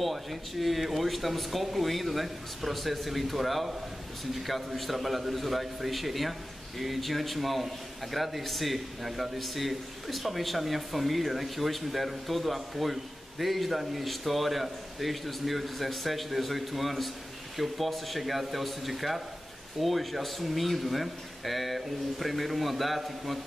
Bom, a gente hoje estamos concluindo né, esse processo eleitoral do Sindicato dos Trabalhadores Rurais de Freixeirinha. E de antemão agradecer, né, agradecer principalmente a minha família, né, que hoje me deram todo o apoio desde a minha história, desde os meus 17, 18 anos, que eu possa chegar até o sindicato, hoje assumindo né, é, um primeiro mandato enquanto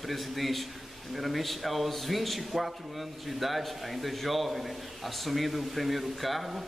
presidente primeiramente aos 24 anos de idade, ainda jovem, né, assumindo o primeiro cargo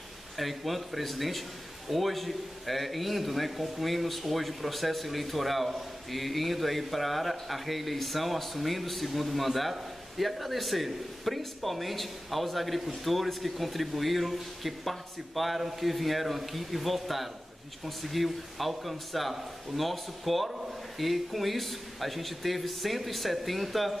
é, enquanto presidente. Hoje, é, indo, né, concluímos hoje o processo eleitoral e indo aí para a reeleição, assumindo o segundo mandato e agradecer principalmente aos agricultores que contribuíram, que participaram, que vieram aqui e votaram. A gente conseguiu alcançar o nosso coro e com isso a gente teve 170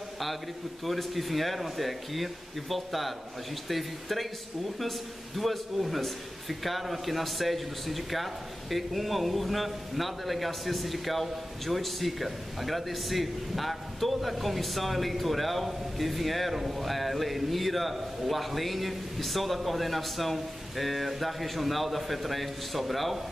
agricultores que vieram até aqui e votaram. A gente teve três urnas, duas urnas ficaram aqui na sede do sindicato e uma urna na delegacia sindical de Oiticica. Agradecer a toda a comissão eleitoral que vieram, é, Lenira, o Arlene, que são da coordenação é, da regional da FETRAES de Sobral,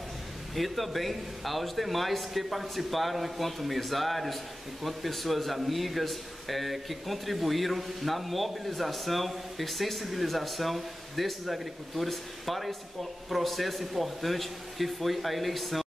e também aos demais que participaram enquanto mesários, enquanto pessoas amigas, é, que contribuíram na mobilização e sensibilização desses agricultores para esse processo importante que foi a eleição